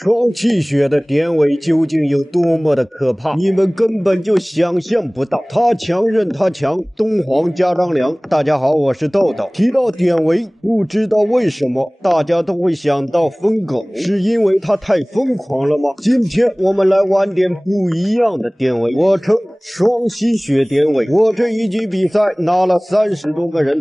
双气血的典韦究竟有多么的可怕？你们根本就想象不到。他强任他强，东皇加张良。大家好，我是豆豆。提到典韦，不知道为什么大家都会想到疯狗，是因为他太疯狂了吗？今天我们来玩点不一样的典韦，我称双吸血典韦。我这一局比赛拿了三十多个人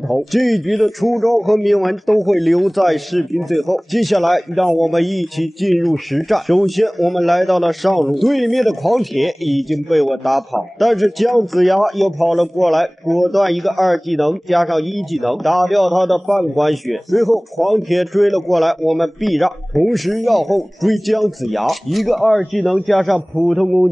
头，这一局的出招和铭文都会留在视频最后。接下来让我们一起进入。实战，首先我们来到了上路，对面的狂铁已经被我打跑，但是姜子牙又跑了过来，果断一个二技能加上一技能打掉他的半管血，随后狂铁追了过来，我们避让，同时绕后追姜子牙，一个二技能加上普通攻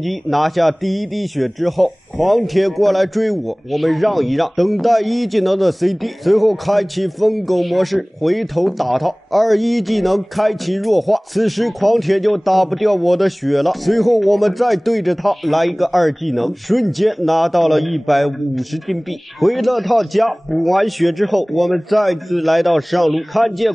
击拿下第一滴血之后。ほ。狂铁过来追我，我们让一让，等待一技能的 CD，随后开启疯狗模式，回头打他。二一技能开启弱化，此时狂铁就打不掉我的血了。随后我们再对着他来一个二技能，瞬间拿到了一百五十金币。回了趟家，补完血之后，我们再次来到上路，看见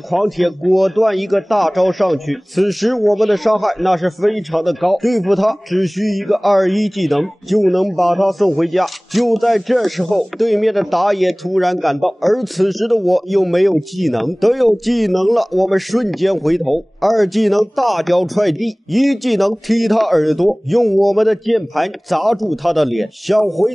狂铁果断一个大招上去，此时我们的伤害那是非常的高，对付他只需一个二一技能就能把他。他送回家。就在这时候，对面的打野突然赶到，而此时的我又没有技能，等有技能了，我们瞬间回头，二技能大脚踹地，一技能踢他耳朵，用我们的键盘砸住他的脸，想回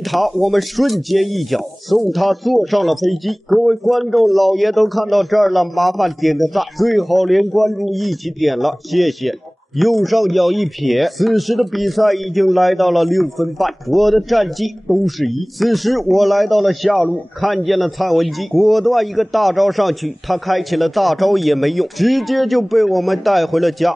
塔，我们瞬间一脚送他坐上了飞机。各位观众老爷都看到这儿了，麻烦点个赞，最好连关注一起点了，谢谢。右上角一撇，此时的比赛已经来到了六分半，我的战绩都是一。此时我来到了下路，看见了蔡文姬，果断一个大招上去，他开启了大招也没用，直接就被我们带回了家。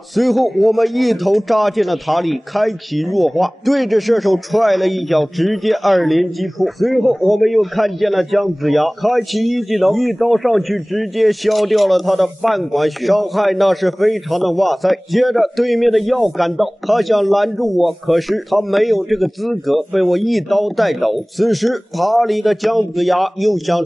随后我们一头扎进了塔里，开启弱化，对着射手踹了一脚，直接二连击破。随后我们又看见了姜子牙，开启一技能，一刀上去，直接消掉了他的半管血，伤害那是非常的哇塞。接着对。对面的药赶到，他想拦住我，可是他没有这个资格，被我一刀带走。此时塔里的姜子牙又想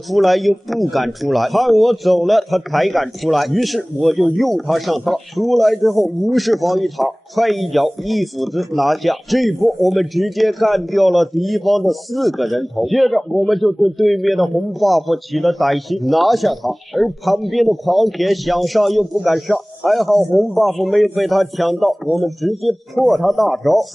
出来，又不敢出来，看我走了，他才敢出来。于是我就诱他上当，出来之后无视防御塔，踹一脚，一斧子拿下。这一波我们直接干掉了敌方的四个人头。接着我们就对对面的红 buff 起了歹心，拿下他。而旁边的狂铁想上又不敢上。还好红 buff 没被他抢到，我们直接破他大招，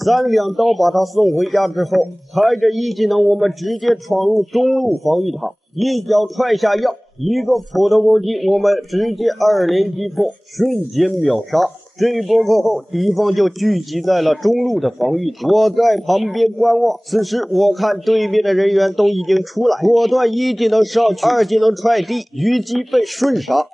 三两刀把他送回家之后，开着一技能，我们直接闯入中路防御塔，一脚踹下药，一个普通攻击，我们直接二连击破，瞬间秒杀。这一波过后，敌方就聚集在了中路的防御塔。我在旁边观望。此时，我看对面的人员都已经出来，果断一技能上去，二技能踹地，虞姬被瞬杀，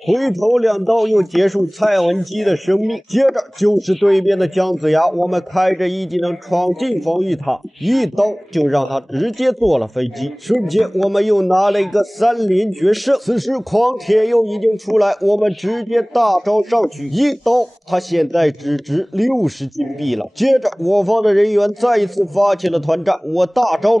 回头两刀又结束蔡文姬的生命。接着就是对面的姜子牙，我们开着一技能闯进防御塔，一刀就让他直接坐了飞机。瞬间，我们又拿了一个三连决胜。此时，狂铁又已经出来，我们直接大招上去，一刀他。现在只值六十金币了。接着，我方的人员再一次发起了团战，我大招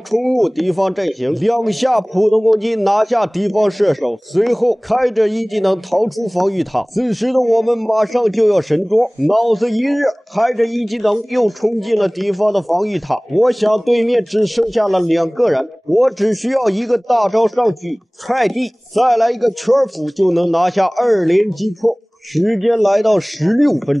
冲入敌方阵型，两下普通攻击拿下敌方射手，随后开着一技能逃出防御塔。此时的我们马上就要神装，脑子一热，开着一技能又冲进了敌方的防御塔。我想对面只剩下了两个人，我只需要一个大招上去踹地，再来一个圈斧就能拿下二连击破。时间来到十六分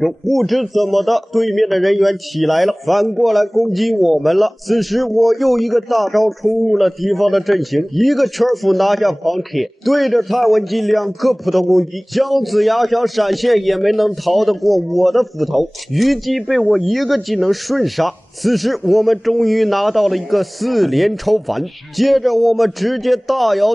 钟，不知怎么的，对面的人员起来了，反过来攻击我们了。此时我又一个大招冲入了敌方的阵型，一个圈斧拿下狂铁，对着蔡文姬两个普通攻击，姜子牙想闪现也没能逃得过我的斧头，虞姬被我一个技能瞬杀。此时我们终于拿到了一个四连超凡，接着我们直接大摇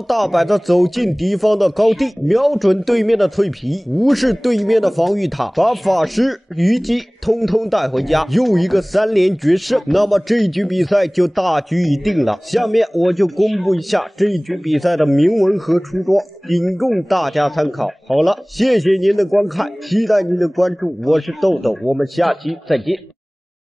大摆的走进敌方的高地，瞄准对面的脆皮，无视对面的防御塔，把法师、虞姬通通带回家，又一个三连决胜。那么这一局比赛就大局已定了。下面我就公布一下这一局比赛的铭文和出装，仅供大家参考。好了，谢谢您的观看，期待您的关注，我是豆豆，我们下期再见。